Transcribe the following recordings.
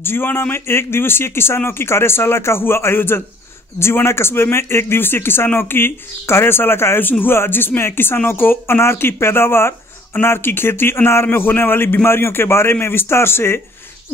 जीवाणा में एक दिवसीय किसानों की कार्यशाला का हुआ आयोजन। जीवाणा कस्बे में एक दिवसीय किसानों की कार्यशाला का आयोजन हुआ, जिसमें किसानों को अनार की पैदावार, अनार की खेती, अनार में होने वाली बीमारियों के बारे में विस्तार से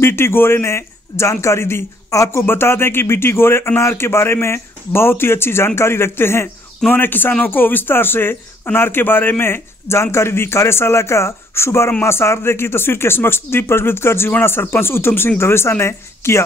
बीटी गोरे ने जानकारी दी। आपको बता दें कि बीटी गोरे अनार के बारे में बहुत ही अच्छी जानकारी रखते हैं। उन्होंने किसानों को विस्तार से अनार के बारे में जानकारी दी। कार्यशाला का शुभारंभ माँ शारदे की तस्वीर के समक्ष दीप प्रज्वलित कर जीवना सरपंच उत्तम सिंह दवेसा ने किया।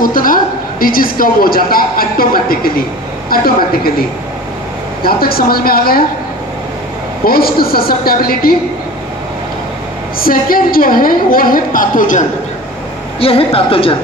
उतना डिज़ीज़ कम हो जाता है ऑटोमेटिकली ऑटोमेटिकली यहाँ तक समझ में आ गया होस्ट ससेप्टेबिलिटी सेकेंड जो है, वो है पैथोजन ये है पैथोजन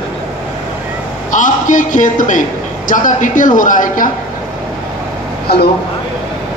आपके खेत में ज़्यादा डिटेल हो रहा है क्या? हेलो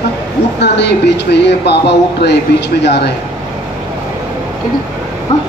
उठना नहीं, बीच में ये बाबा उठ रहे हैं, बीच में जा रहे हैं। ठीक है? हाँ?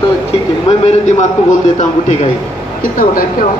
तो ठीक है, मैं मेरे दिमाग को बोल देता हूँ, उठेगा ही। कितना टाइम क्या हुआ?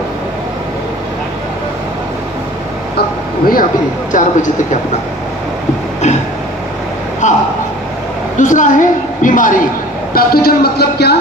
भैया, अभी चार बजे तक है अपना। हाँ दूसरा है बीमारी। पैथोजन मतलब क्या?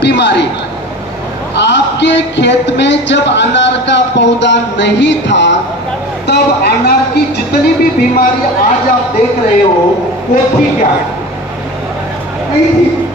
बीमारी। आपके खेत में जब अनार का पौधा नहीं था, तब अनार की जितनी भी बीमारी आज आप देख रहे हो, वो थी क्या? नहीं थी।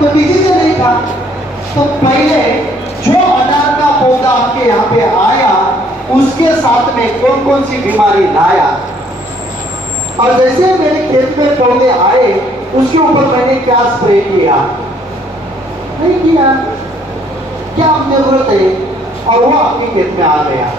तो किसी से नहीं था। तो पहले जो अनार का पौधा आपके यहाँ पे आया, उसके साथ में कौन कौन सी बीमारी लाया? और जैसे मेरे खेत में पौधे आए, उसके ऊपर मैंने क्या स्प्रे किया? नहीं किया। क्या ज़रूरत है और वो खेत में आ गया।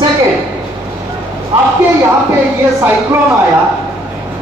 सेकेंड आपके यहाँ पे ये साइक्लोन आया,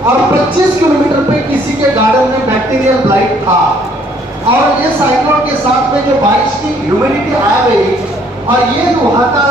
और 25 किलोमीटर पे किसी के गार्डन में बैक्टीरियल ब्लाइट था। और ये साइक्लोन के साथ में जो बारिश की ह्यूमिडिटी आ गई, और ये वहाँ का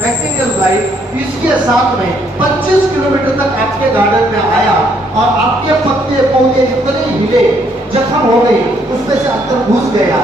बैक्टीरियल ब्लाइट इसके साथ में 25 किलोमीटर तक आपके गार्डन में आया, और आपके पत्ते पौधे इतने हिले, जख्म हो गई उसमें से अंदर घुस गया।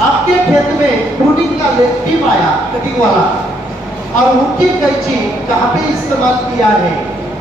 आपके खेत में प्रोटीन का टीम आया कटिंग वाला। और उनकी कैची कहाँ पे इस्तेमाल किया है?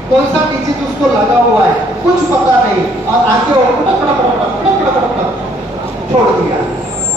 कौन सा डिज़ीज़ उसको लगा हुआ है? कुछ पता नहीं। और आगे छोड़ दिया।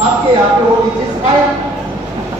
आपके यहाँ पे वो डिज़ीज़ आया।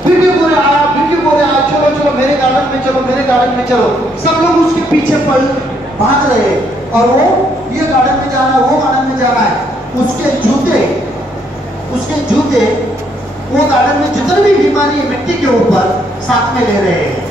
फिर भी बोले, आया, फिर भी बोले, आया, चलो चलो, मेरे गार्डन में चलो, मेरे गार्डन में चलो। सब लोग उसके पीछे पड़ भाग रहे। और वो ये गार्डन में जा रहा है, वो गार्डन में जा रहा है। उसके जूते उसके जूते, वो गार्डन में जितनी भी बीमारी है, मिट्टी के ऊपर साथ में ले रहे हैं।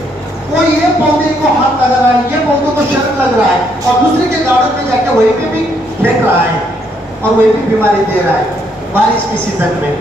वो ये पौधे को हाथ लग रहा है, ये पौधे को शर्म लग रहा है, और दूसरे के गार्डन में जाके वहीं पे भी फेंक रहा है, और वहीं भी बीमारी दे रहा है, बारिश की सीज़न में।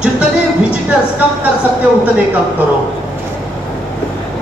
जितने विजिटर्स कम कर सकते हो, उतने कम करो।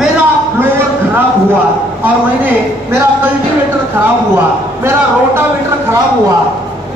मेरा फ्लोर खराब हुआ, और मैंने, मेरा कल्टीवेटर खराब हुआ, मेरा रोटावेटर खराब हुआ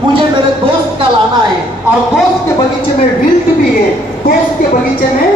मुझे मेरे दोस्त का लाना है और दोस्त के बगीचे में विल्ट भी है। दोस्त के बगीचे में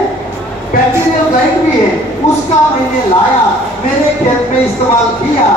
बैक्टीरियल गाइड भी है। उसका मैंने लाया मेरे खेत में इस्तेमाल किया।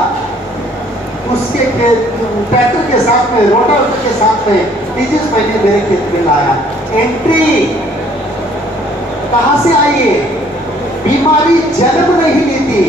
उसके ट्रैक्टर के साथ में, रोटर के साथ में डिज़ीज़ मैंने मेरे खेत में लाया। एंट्री कहाँ से आई है? बीमारी जन्म नहीं लेती।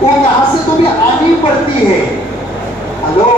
वो यहाँ से तो भी आनी पड़ती है? हेलो?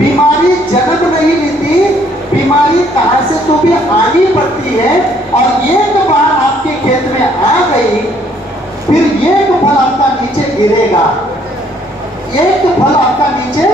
बीमारी जन्म नहीं लेती, बीमारी कहाँ से तो भी आनी पड़ती है। और एक बार आपके खेत में आ गई, फिर एक फल आपका नीचे गिरेगा। एक फल आपका नीचे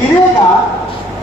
गिरेगा,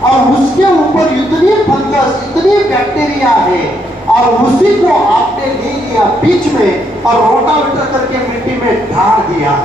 और उसके ऊपर इतनी फंगस, इतनी बैक्टीरिया है, और उसी को आपने ले लिया बीच में, और रोटावेटर करके मिट्टी में ढाल दिया।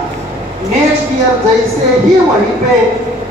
नेक्स्ट ईयर जैसे ही वहीं पे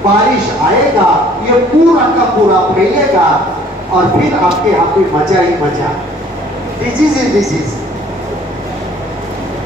बारिश आएगा, ये पूरा का पूरा फैलेगा और फिर आपके यहाँ पे मज़ा ही मज़ा। डिज़ीज़ इज़ डिज़ीज़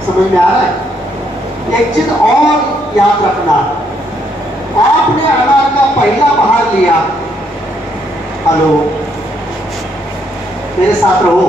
समझ में आ रहा है? एक चीज़ और याद रखना। आपने अनार का पहला बाहर लिया। हेलो? मेरे साथ रहो।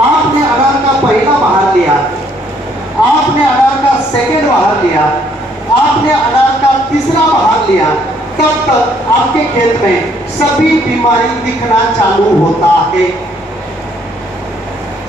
आपने अनार का पहला बाहर लिया। आपने अनार का सेकेंड बाहर लिया। आपने अनार का तीसरा बहार लिया, तब तक आपके खेत में सभी बीमारी दिखना चालू होता है।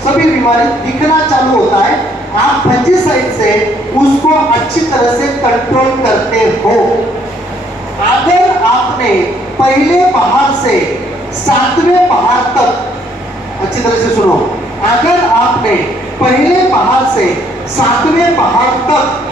सभी बीमारी दिखना चालू होता है, आप फंजीसाइड से उसको अच्छी तरह से कंट्रोल करते हो। अगर आपने पहले पहाड़ से सातवें पहाड़ तक, अच्छी तरह से सुनो, अगर आपने पहले पहाड़ से सातवें पहाड़ तक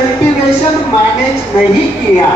कल्टीवेशन मैनेज नहीं किया।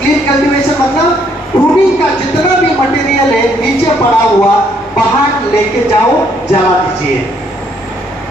क्लीन कल्टीवेशन मतलब प्रूनिंग का जितना भी मटेरियल है, नीचे पड़ा हुआ, बाहर लेके जाओ, जला दीजिए।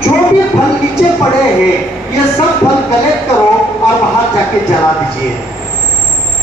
जो भी फल नीचे पड़े हैं, ये सब फल कलेक्ट करो और बाहर जाके जला दीजिए।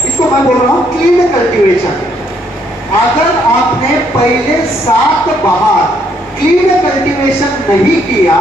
इसको मैं बोल रहा हूँ क्लीन कल्टीवेशन अगर आपने पहले सात बाहर क्लीन कल्टीवेशन नहीं किया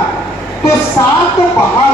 तो सात बाहर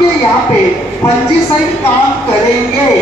आपके यहाँ पे फंजीसाइड काम करेंगे।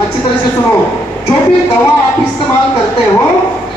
अच्छी तरह से सुनो। जो भी दवा आप इस्तेमाल करते हो,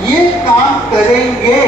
ये काम करेंगे।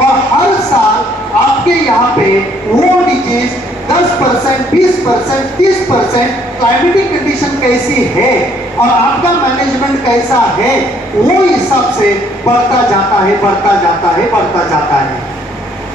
और हर साल आपके यहाँ पे वो डिज़ीज़ 10 परसेंट, बीस परसेंट, तीस परसेंट क्लाइमेटिक कंडीशन कैसी है और आपका मैनेजमेंट कैसा है, वो हिसाब से बढ़ता जाता है, बढ़ता जाता है, बढ़ता जाता है।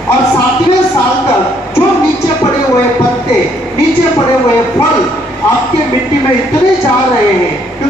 और सातवें साल तक जो नीचे पड़े हुए पत्ते नीचे पड़े हुए फल आपके मिट्टी में इतने जा रहे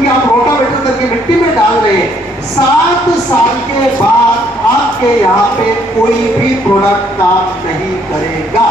क्योंकि आप रोटावेटर करके मिट्टी में डाल रहे हैं। सात साल के बाद आपके यहाँ पे कोई भी प्रोडक्ट काम नहीं करेगा।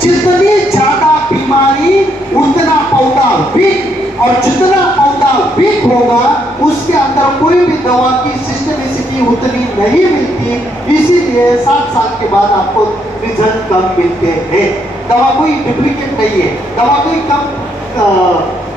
जितनी ज़्यादा बीमारी, उतना पौधा वीक और जितना पौधा वीक होगा, उसके अंदर कोई भी दवा की सिस्टमिसिटी उतनी नहीं मिलती। इसीलिए सात साल के बाद आपको रिज़ल्ट कम मिलते हैं। दवा कोई डुप्लीकेट नहीं है दवा कोई कम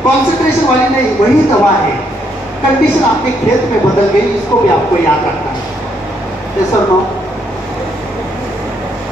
कॉन्सेंट्रेशन वाली नहीं, वही दवा है. कंडीशन आपके खेत में बदल गई, इसको भी आपको याद रखना है.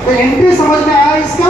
तो एंट्री समझ में आया इसका?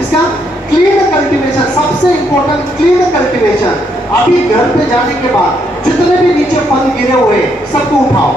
इसका? क्लीन कल्टीवेशन सबसे इंपॉर्टेंट क्लीन कल्टीवेशन अभी घर पे जाने के बाद, जितने भी नीचे फल गिरे हुए सबको उठाओ.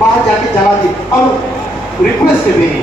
बाहर जाके जला दी और रिक्वेस्ट मेरी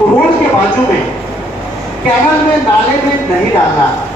रोड के बाजू में कैनल में नाले में नहीं डालना।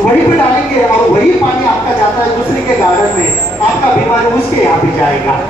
वहीं पे डालेंगे और वही पानी आपका जाता है दूसरे के गार्डन में। आपका बीमारी उसके यहाँ भी जाएगा।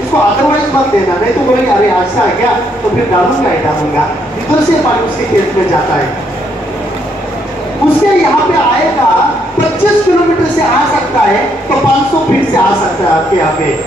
इसको अदरवाइज़ मत देना, नहीं तो बोलेंगे, अरे, ऐसा है क्या? तो फिर डालूँगा ही डालूँगा। इधर से पानी उसके खेत में जाता है। उसके यहाँ पे आएगा 25 किलोमीटर से आ सकता है तो 500 फीट से आ सकता है आपके यहाँ पे।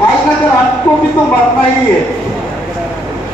आज अगर आपको भी तो मरना ही है।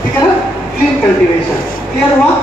ठीक है ना? क्लीन कल्टीवेशन क्लियर हुआ?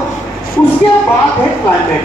उसके बाद है क्लाइमेट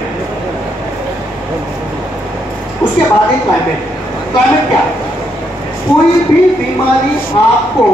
उसके बाद है क्लाइमेट क्लाइमेट क्या? कोई भी बीमारी आपको